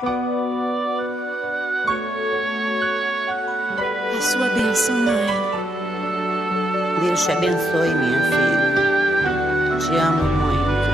A sua bênção, mãe. Deus te abençoe, minha filha. Te amo muito.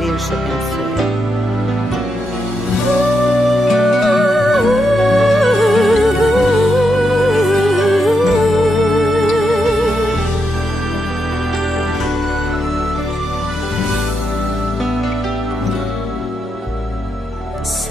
Deus te abençoe.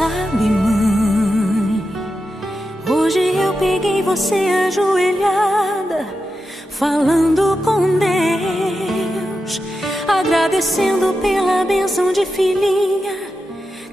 Sabe, mãe, hoje eu peguei você ajoelhada, falando com Deus, agradecendo pela benção de filhinha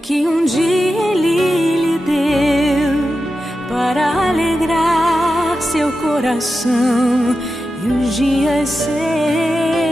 que um dia Ele lhe deu para alegrar seu coração e os dias seus.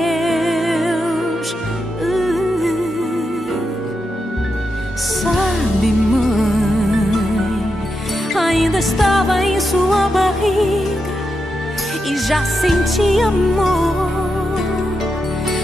Ainda estava em sua barriga e já sentia amor.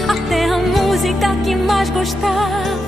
Até a música que mais gostava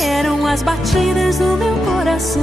eram as batidas do meu coração,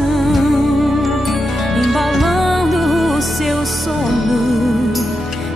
embalando o seu sono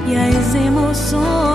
e as emoções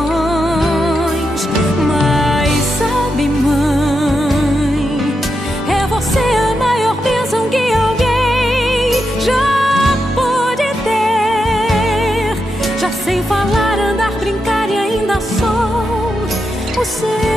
say